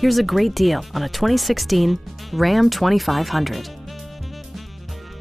Here's a great deal on a 2016 Ram 2500.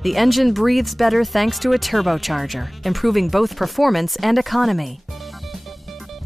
The engine breathes better thanks to a turbocharger, improving both performance and economy.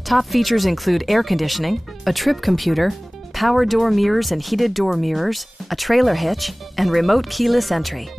Top features include air conditioning, a trip computer, power door mirrors and heated door mirrors, a trailer hitch, and remote keyless entry.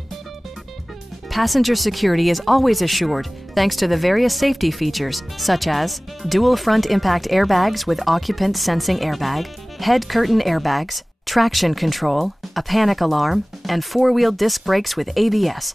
Passenger security is always assured thanks to the various safety features such as dual front impact airbags with occupant sensing airbag, head curtain airbags, traction control, a panic alarm, and four-wheel disc brakes with ABS.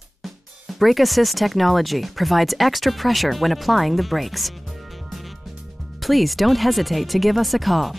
Brake Assist technology provides extra pressure when applying the brakes. Please don't hesitate to give us a call.